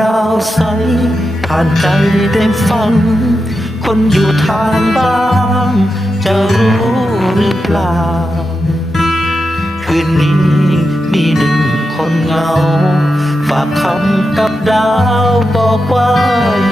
ดาวใส ผ่านใจได้ฟังคนอยู่ทางบ้าน จะรู้หรือเปล่า คืนนี้มีหนึ่งคนเงา ฝากคำกับดาวบอกว่า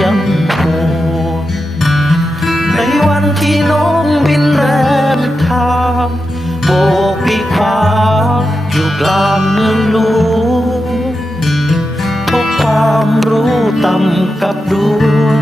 ยังห่วงในวันที่น้องบินแรมทางโบกปีกขวาอยู่กลางเมืองหล ต่ำกับดวง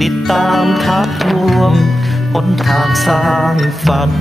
ติดตามทักทวงหนทางสร้างฝัน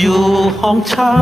อยู่ห้องเช่า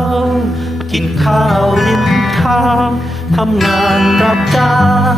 กินข้าวริมทางทำงานรับจ้าง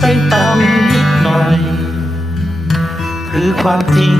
ได้ตังนิดหน่อยคือความจริง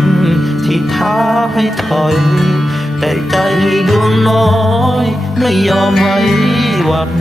ที่ท้าให้ถอย แต่ใจดวงน้อยไม่ยอมไว้วัน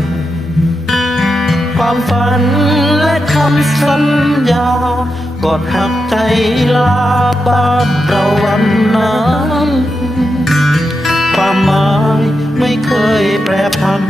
ความฝันและคำสัญญากอดหักใจลาบ้านเราวันนั้นความหมายไม่เคยแปรพัน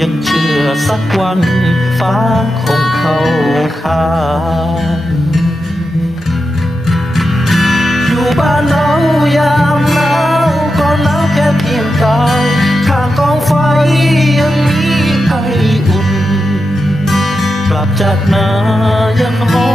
ยังเชื่อสักวันฟ้าคงเข้าข้างอยู่บ้านเรายามหนาว ลับจากนายังหอ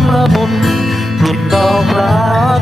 มละมุนกลุ่นดอกรา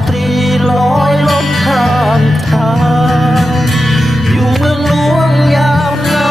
ตรีลอยล้นข้างทางอยู่เมืองหลวงยามเหงา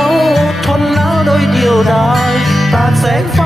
ทนหนาวโดยเดียวดายตาแสงไฟ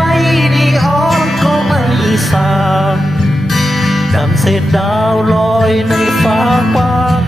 นีออนก็ไม่สางดังเศษดาวลอยในฟ้ากว้าง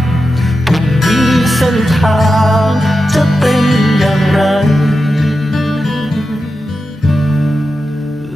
พรุ่งนี้เส้นทางจะเป็นอย่างไร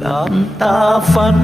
ลับตาฝัน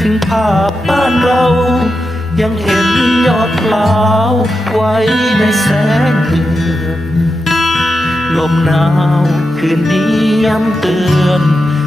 ถึงภาพบ้านเรา ยังเห็นยอดพลาวไว้ในแสงเดือนลมหนาวคืนนี้ย้ำเตือน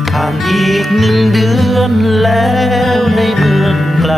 ผ่านอีกหนึ่งเดือนแล้วในเมืองไกล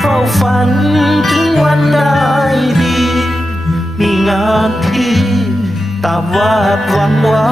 เฝ้าฝันถึงวันได้ดี มีงานที่ตามวาดหวังไว้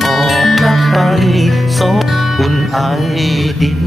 หอบรักไปซบอุ่นไอดิน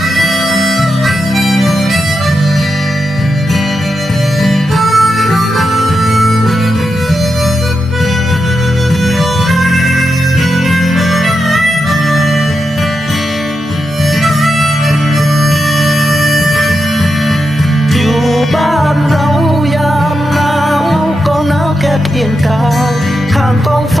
างกองไฟ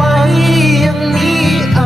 ยังมีไอ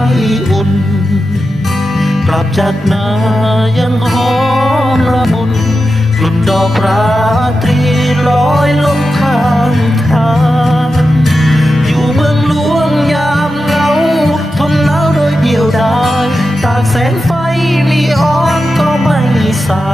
อุ่น กลับจากนายังหอมละมุนกลุ่นดอกราตรีลอยลงข้างทางอยู่เมืองหลวงยามเหงาทนหนาวโดยเดียวดายตากแสงไฟนีออนก็ไม่สา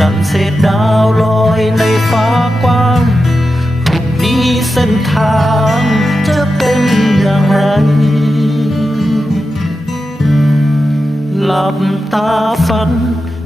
ดังเศษดาวลอยในฟ้ากว้างพรุ่งนี้เส้นทาง บตาฝัน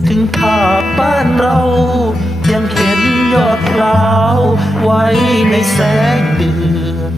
ถึงภาพบ้านเรา ยังเห็นยอดพลาวไว้ในแสงเดือน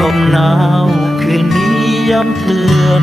ลมหนาวคืนนี้ย้ำเตือน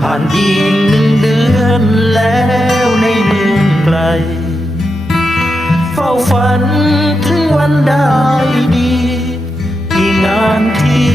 ผ่านอีกหนึ่งเดือนแล้วในเมืองไกล เฝ้าฝันถึงวันได้ดีมีงานที่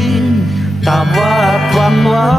ตามวาดหวังไว้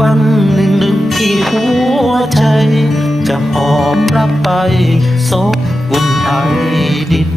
วันหนึ่งหนึ่งที่หัวใจ จะหอมรับไปซบอุ่นไอดิน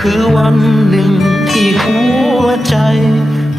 คือวันหนึ่งที่หัวใจ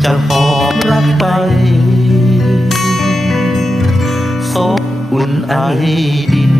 จะหอมรักไปซบอุ่นไอดิน